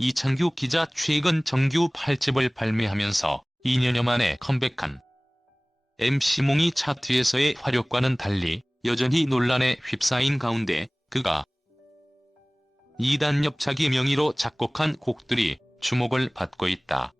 이창규 기자 최근 정규 8집을 발매하면서 2년여 만에 컴백한 MC몽이 차트에서의 화력과는 달리 여전히 논란에 휩싸인 가운데 그가 이단 엽차기 명의로 작곡한 곡들이 주목을 받고 있다.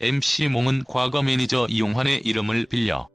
MC몽은 과거 매니저 이용환의 이름을 빌려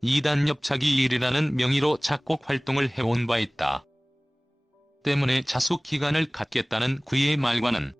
이단 엽차기 1이라는 명의로 작곡 활동을 해온 바 있다. 때문에 자숙 기간을 갖겠다는 그의 말과는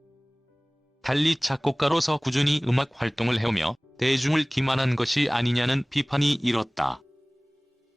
달리 작곡가로서 꾸준히 음악 활동을 해오며 대중을 기만한 것이 아니냐는 비판이 일었다.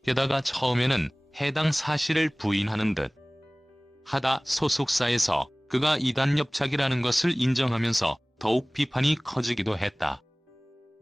게다가 처음에는 해당 사실을 부인하는 듯 하다 소속사에서 그가 이단 엽착이라는 것을 인정하면서 더욱 비판이 커지기도 했다.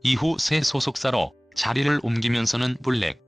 이후 새 소속사로 자리를 옮기면서는 블랙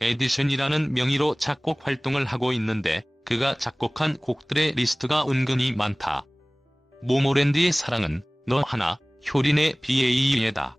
에디션이라는 명의로 작곡 활동을 하고 있는데 그가 작곡한 곡들의 리스트가 은근히 많다. 모모랜드의 사랑은 너 하나, 효린의 BAE다.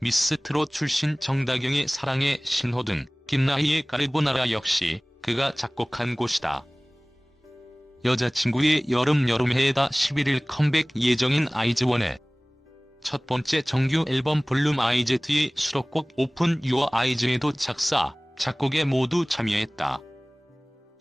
미스트롯 출신 정다경의 사랑의 신호 등 김나희의 까르보나라 역시 그가 작곡한 곳이다. 여자친구의 여름 여름해에다 11일 컴백 예정인 아이즈원의 첫 번째 정규 앨범 블룸 아이제트의 수록곡 오픈 유어 아이즈에도 작사, 작곡에 모두 참여했다.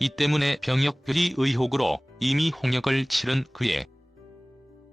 이 때문에 병역 비리 의혹으로 이미 홍역을 치른 그에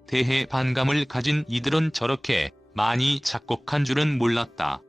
대해 반감을 가진 이들은 저렇게 많이 작곡한 줄은 몰랐다.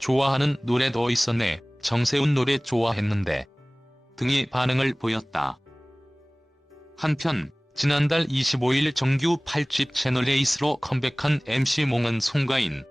좋아하는 노래도 있었네. 정세훈 노래 좋아했는데. 등의 반응을 보였다. 한편 지난달 25일 정규 8집 채널 에이스로 컴백한 MC몽은 송가인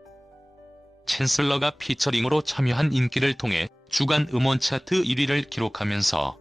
챈슬러가 피처링으로 참여한 인기를 통해 주간 음원 차트 1위를 기록하면서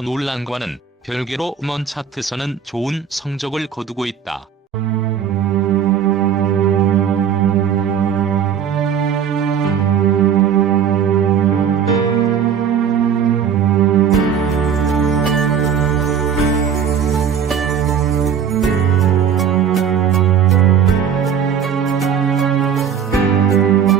논란과는 별개로 음원 차트에서는 좋은 성적을 거두고 있다.